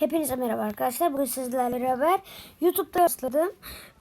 Hepinize merhaba arkadaşlar. Bugün sizlerle beraber YouTube'da rastladım.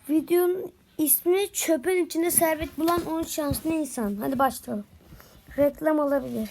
Videonun ismi çöpün içinde servet bulan 10 şanslı insan. Hadi başlayalım. Reklam olabilir.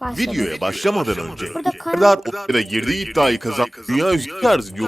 Başladık. Videoya başlamadan önce Burada kanal- kadar okullara girdiği iddiayı kazan dünya üzeri tarz video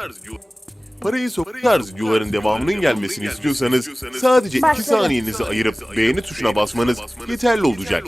Parayı sok tarz videoların devamının gelmesini istiyorsanız sadece 2 Başladık. saniyenizi ayırıp beğeni tuşuna basmanız yeterli olacak.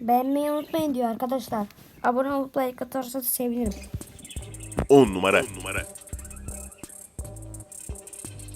Beğenmeyi unutmayın diyor arkadaşlar. Abone olup like atarsanız sevinirim. 10 numara.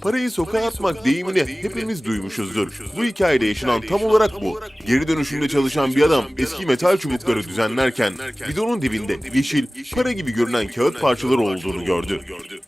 Parayı sokağa atmak deyimini hepimiz duymuşuzdur. Bu hikayede yaşanan tam olarak bu. Geri dönüşümde çalışan bir adam eski metal çubukları düzenlerken bidonun dibinde yeşil, para gibi görünen kağıt parçaları olduğunu gördü.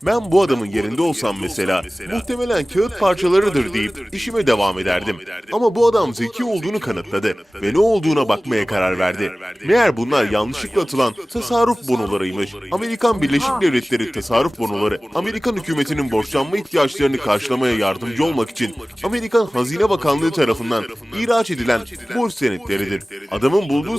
Ben bu adamın yerinde olsam mesela muhtemelen kağıt parçalarıdır deyip işime devam ederdim. Ama bu adam zeki olduğunu kanıtladı ve ne olduğuna bakmaya karar verdi. Meğer bunlar yanlışlıkla atılan tasarruf bonolarıymış. Amerikan Birleşik Devletleri tasarruf bonoları, Amerikan hükümetinin borçlanma ihtiyaçlarını karşılamaya yardımcı olmak için Amerikan Hazine Bakanlığı tarafından ihraç edilen borç senetleridir. Adamın bulduğu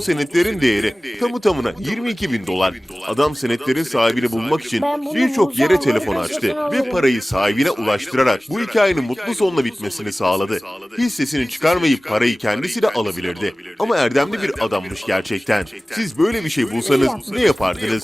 senetlerin değeri tamı tamına 22 bin dolar. Adam senetlerin sahibini bulmak için birçok yere telefon açtı ve parayı sahibine ulaştırarak bu hikayenin mutlu sonla bitmesini sağladı. Hissesini çıkarmayıp parayı kendisi de alabilirdi. Ama erdemli bir adammış gerçekten. Siz böyle bir şey bulsanız ne yapardınız?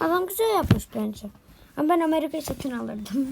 Adam güzel yapmış bence. Ama ben Amerika'yı satın alırdım.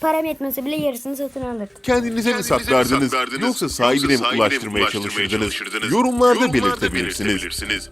Param yetmese bile yarısını satın alırdım. Kendinize mi saklardınız yoksa sahibine mi ulaştırmaya çalışırdınız? Yorumlarda belirtebilirsiniz.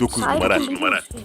9 Sahibi numara. kim biliyor musun?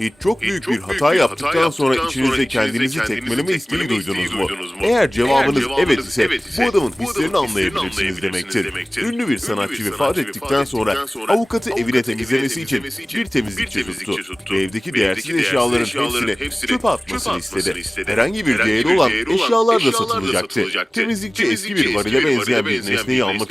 Hiç çok büyük bir hata yaptıktan sonra içinizde kendinizi tekmeleme isteği duydunuz mu? Eğer cevabınız evet ise bu adamın hislerini anlayabilirsiniz demektir. Ünlü bir sanatçı vefat ettikten sonra avukatı evine temizlemesi için bir temizlikçi tuttu ve evdeki değersiz eşyaların hepsini çöpe atmasını istedi. Herhangi bir değeri olan eşyalar da satılacaktı. Temizlikçi eski bir varile benzeyen bir nesneyi almak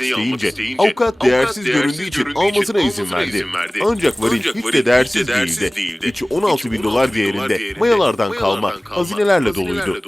isteyince avukat değersiz göründüğü için almasına izin verdi. Ancak varil hiç de değersiz değildi. İçi 16 bin dolar değerinde mayalardan kalma hazinelerle doluydu.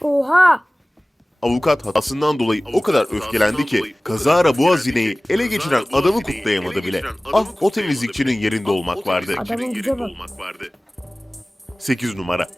Oha! Avukat hatasından dolayı o kadar öfkelendi ki kazara bu hazineyi ele geçiren adamı kutlayamadı bile. Ah o temizlikçinin yerinde olmak vardı. Adamın güce bak. 8 numara.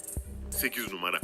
8 numara.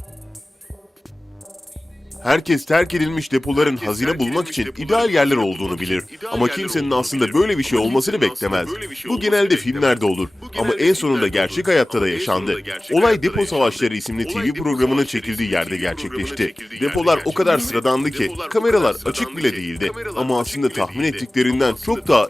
Herkes terk edilmiş depoların hazine bulmak için ideal yerler olduğunu bilir. Ama kimsenin aslında böyle bir şey olmasını beklemez. Bu genelde filmlerde olur. Ama en sonunda gerçek hayatta da yaşandı. Olay Depo Savaşları isimli TV programının çekildiği yerde gerçekleşti. Depolar o kadar sıradandı ki kameralar açık bile değildi. Ama aslında tahmin ettiklerinden çok daha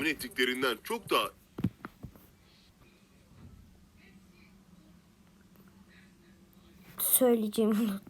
Söyleyeceğimi unuttum.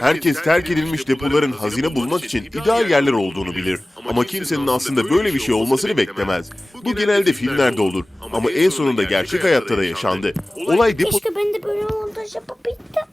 Herkes terk edilmiş depoların hazine bulmak için ideal yerler olduğunu bilir. Ama kimsenin aslında böyle bir şey olmasını beklemez. Bu genelde filmlerde olur. Ama en sonunda gerçek hayatta da yaşandı. Olay depo Keşke ben de böyle montaj yapabildim.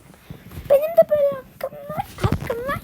Benim de böyle hakkım var. Hakkım var.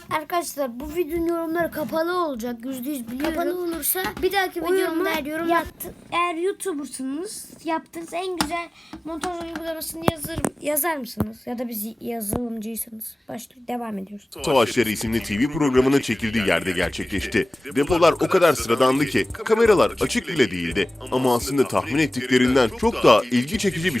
Arkadaşlar bu videonun yorumları kapalı olacak. Yüzde yüz biliyorum. Kapalı olursa bir dahaki videomda yorum yaptı, eğer YouTuber'sınız yaptığınız en güzel montaj uygulamasını yazarım, yazar mısınız? Ya da biz yazılımcıysanız. Başlıyor. Devam ediyoruz. Savaşları isimli TV programının çekildiği yerde gerçekleşti. Depolar o kadar sıradandı ki kameralar açık bile değildi. Ama aslında tahmin ettiklerinden çok daha ilgi çekici bir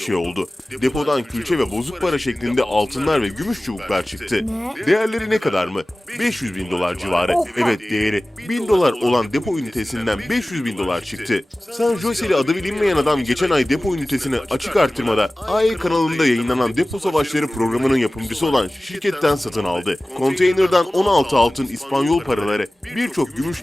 şey oldu. Depodan külçe ve bozuk para şeklinde altınlar ve gümüş çubuklar çıktı. Ne? Değerleri ne kadar mı? 500 bin dolar civarı. Evet değeri 1000 dolar olan depo ünitesinden 500 bin dolar çıktı. San Jose'li adı bilinmeyen adam geçen ay depo ünitesini açık arttırmada AE kanalında yayınlanan Depo Savaşları programının yapımcısı olan şirketten satın aldı. Konteynerden 16 altın İspanyol paraları, birçok gümüş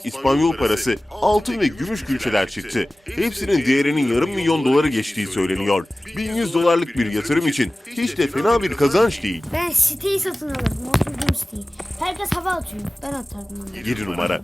İspanyol parası, altın ve gümüş külçeler çıktı. Hepsinin değerinin yarım milyon doları geçtiği söyleniyor. 1100 dolarlık bir yatırım için hiç de fena bir kazanç değil. Ben siteyi satın alırdım. Oturduğum siteyi. Herkes hava atıyor. Ben atardım onu. 7 numara.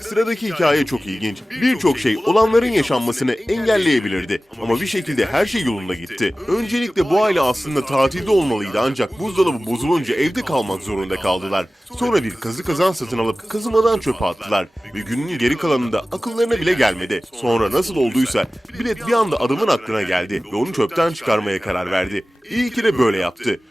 Sıradaki hikaye çok ilginç. Birçok şey olanların yaşanmasını engelleyebilirdi. Ama bir şekilde her şey yolunda gitti. Öncelikle bu aile aslında tatilde olmalıydı ancak buzdolabı bozulunca evde kalmak zorunda kaldılar. Sonra bir kazı kazan satın alıp kazımadan çöpe attılar. Ve günün geri kalanında akıllarına bile gelmedi. Sonra nasıl olduysa bilet bir anda adamın aklına geldi ve onu çöpten çıkarmaya karar verdi. İyi ki de böyle yaptı.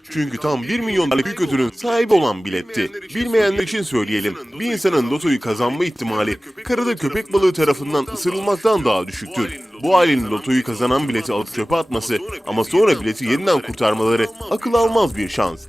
Çünkü tam 1 milyon dolarlık büyük ödülün sahibi olan biletti. Bilmeyenler için söyleyelim. Bir insanın lotoyu kazanma ihtimali karada köpek balığı tarafından ısırılmaktan daha düşüktür. Bu ailenin lotoyu kazanan bileti alıp çöpe atması ama sonra bileti yeniden kurtarmaları akıl almaz bir şans.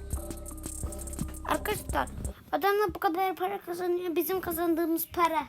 Arkadaşlar adamlar bu kadar para kazanıyor. Bizim kazandığımız para.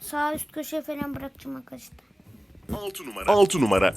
Sağ üst köşeye falan bırakacağım arkadaşlar. 6 numara. 6 numara.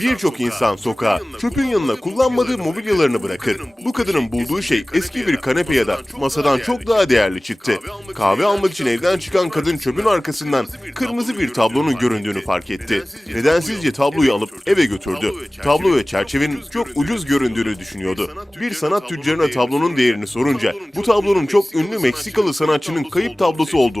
Birçok insan sokağa, çöpün yanına kullanmadığı mobilyalarını bırakır. Bu kadının bulduğu şey eski bir kanepe ya da masadan çok daha değerli çıktı. Kahve almak için evden çıkan kadın çöpün arkasından kırmızı bir tablonun göründüğünü fark etti. Nedensizce tabloyu alıp eve götürdü. Tablo ve çerçevenin çok ucuz göründüğünü düşünüyordu. Bir sanat tüccarına tablonun değerini sorunca bu tablonun çok ünlü Meksikalı sanatçının kayıp tablosu olduğu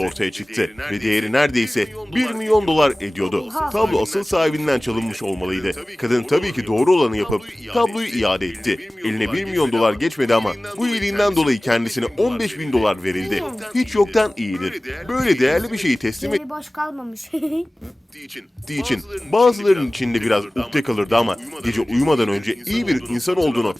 ortaya çıktı. Ve değeri neredeyse 1 milyon dolar ediyordu. Tablo asıl sahibinden çalınmış olmalıydı. Kadın tabii ki doğru olanı yapıp tabloyu iade etti. Eline 1 milyon dolar geçmedi ama bu iyiliğinden dolayı kendisine 15 bin dolar verildi. Hiç yoktan iyidir. Böyle değerli bir şeyi teslim Geri boş kalmamış. ettiği için bazılarının içinde biraz ukde kalırdı ama gece uyumadan önce iyi bir insan olduğunu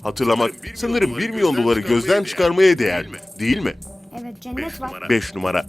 hatırlamak sanırım 1 milyon doları gözden çıkarmaya değer değil mi? evet cennet var. 5 numara.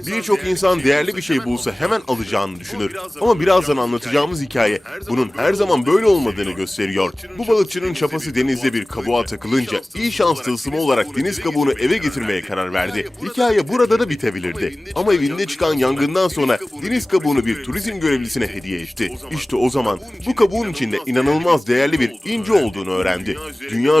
Birçok insan değerli bir şey bulsa hemen alacağını düşünür. Ama birazdan anlatacağımız hikaye bunun her zaman böyle olmadığını gösteriyor. Bu balıkçının çapası denizde bir kabuğa takılınca iyi şans tılsımı olarak deniz kabuğunu eve getirmeye karar verdi. Hikaye burada da bitebilirdi. Ama evinde çıkan yangından sonra deniz kabuğunu bir turizm görevlisine hediye etti. İşte o zaman bu kabuğun içinde inanılmaz değerli bir inci olduğunu öğrendi. Dünya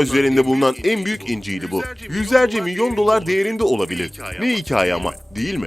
üzerinde bulunan en büyük inciydi bu. Yüzlerce milyon dolar değerinde olabilir. Ne hikaye ama değil mi?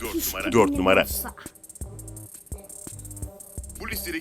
4 numara.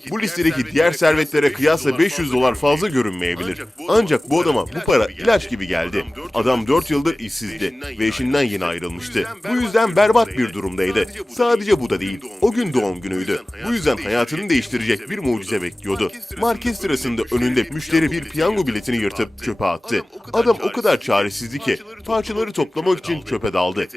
Bu listedeki diğer servetlere kıyasla 500 dolar fazla görünmeyebilir. Ancak bu adama bu para ilaç gibi geldi. Adam 4 yıldır işsizdi ve eşinden yeni ayrılmıştı. Bu yüzden berbat bir durumdaydı. Sadece bu da değil. O gün doğum günüydü. Bu yüzden hayatını değiştirecek bir mucize bekliyordu. Market sırasında önünde müşteri bir piyango biletini yırtıp çöpe attı. Adam o kadar çaresizdi ki parçaları toplamak için çöpe daldı.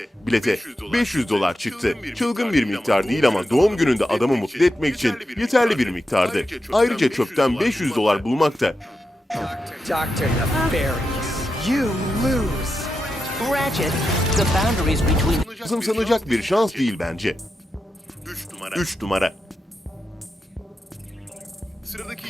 Bilete 500 dolar çıktı. Çılgın bir miktar değil ama doğum gününde adamı mutlu etmek için yeterli bir miktardı. Ayrıca çöpten 500 dolar bulmak da Dr. Nefarious, you lose. Ratchet, the boundaries between kısımsanacak bir şans değil bence. 3 numara.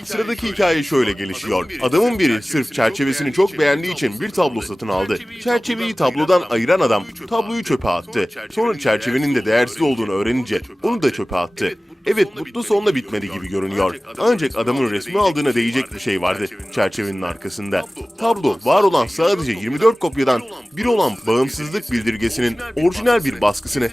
Sıradaki hikaye şöyle gelişiyor. Adamın biri sırf çerçevesini çok beğendiği için bir tablo satın aldı. Çerçeveyi tablodan ayıran adam tabloyu çöpe attı. Sonra çerçevenin de değersiz olduğunu öğrenince onu da çöpe attı. Evet mutlu sonla bitmedi gibi görünüyor. Ancak adamın resmi aldığına değecek bir şey vardı çerçevenin arkasında. Tablo var olan sadece 24 kopyadan biri olan bağımsızlık bildirgesinin orijinal bir baskısını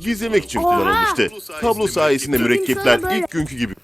gizlemek için kullanılmıştı. Tablo sayesinde mürekkepler ilk günkü gibi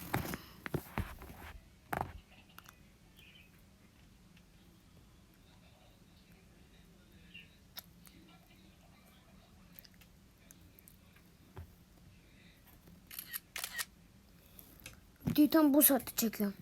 Videoyu tam bu saatte çekiyorum.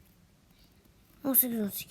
18-18.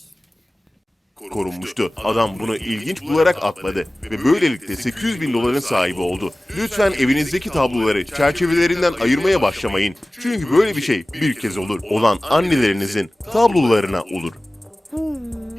korunmuştu. Adam bunu ilginç bularak atladı ve böylelikle 800 bin doların sahibi oldu. Lütfen evinizdeki tabloları çerçevelerinden ayırmaya başlamayın. Çünkü böyle bir şey bir kez olur. Olan annelerinizin tablolarına olur.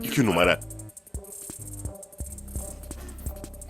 2 numara.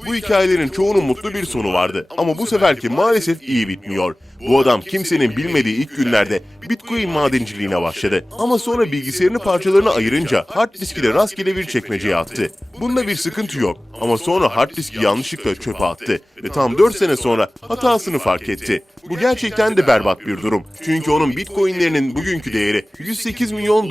Bu hikayelerin çoğunun mutlu bir sonu vardı ama bu seferki maalesef iyi bitmiyor. Bu adam kimsenin bilmediği ilk günlerde Bitcoin madenciliğine başladı. Ama sonra bilgisayarını parçalarına ayırınca hard diski de rastgele bir çekmeceye attı. Bunda bir sıkıntı yok ama sonra hard diski yanlışlıkla çöpe attı ve tam 4 sene sonra hatasını fark etti. Bu gerçekten de berbat bir durum. Çünkü onun Bitcoin'lerinin bugünkü değeri 108 milyon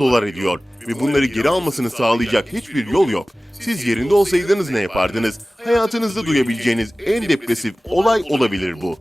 dolar ediyor ve bunları geri almasını sağlayacak hiçbir yol yok. Siz yerinde olsaydınız ne yapardınız? Hayatınızda duyabileceğiniz en depresif olay olabilir bu.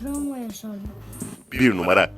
Travma yaşadım. Bir numara.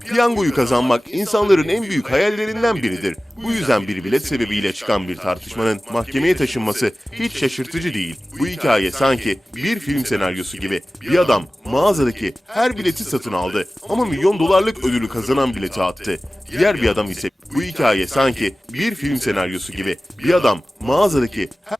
Piyangoyu kazanmak insanların en büyük hayallerinden biridir. Bu yüzden bir bilet sebebiyle çıkan bir tartışmanın mahkemeye taşınması hiç şaşırtıcı değil. Bu hikaye sanki bir film senaryosu gibi. Bir adam mağazadaki her bileti satın aldı ama milyon dolarlık ödülü kazanan bileti attı. Diğer bir adam ise bu hikaye sanki bir film senaryosu gibi. Bir adam mağazadaki her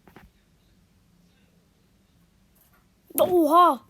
Oha.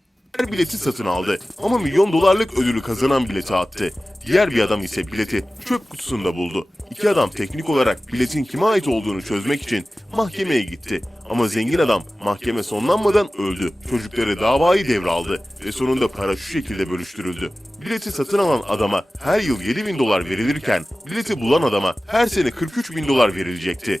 Bileti satın aldı ama milyon dolarlık ödülü kazanan bileti attı. Diğer bir adam ise bileti çöp kutusunda buldu. İki adam teknik olarak biletin kime ait olduğunu çözmek için mahkemeye gitti. Ama zengin adam mahkeme sonlanmadan öldü. Çocukları davayı devraldı ve sonunda para şu şekilde bölüştürüldü. Bileti satın alan adama her yıl 7 bin dolar verilirken bileti bulan adama her sene 43 bin dolar verilecekti.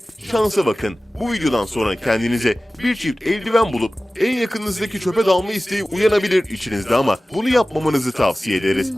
Şansa bakın bu videodan sonra kendinize bir çift eldiven bulup en yakınınızdaki çöpe dalma isteği uyanabilir içinizde ama bunu yapmamanızı tavsiye ederiz.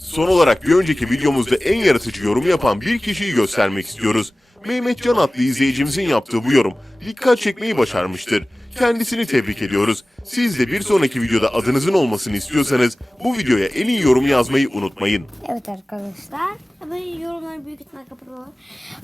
Son olarak bir önceki videomuzda en yaratıcı yorum yapan bir kişiyi göstermek istiyoruz. Mehmet Can adlı izleyicimizin yaptığı bu yorum dikkat çekmeyi başarmıştır. Kendisini tebrik ediyoruz. Siz de bir sonraki videoda adınızın olmasını istiyorsanız bu videoya en iyi yorumu yazmayı unutmayın. Evet arkadaşlar. Böyle yorumları büyük ihtimal kapatıyorlar.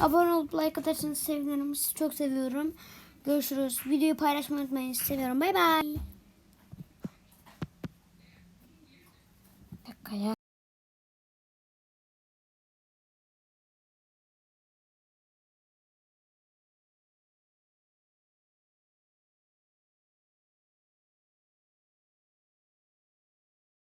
Abone olup like atarsanız sevinirim. Sizi çok seviyorum. Görüşürüz. Videoyu paylaşmayı unutmayın. Sizi seviyorum. Bay bay. Dakika ya.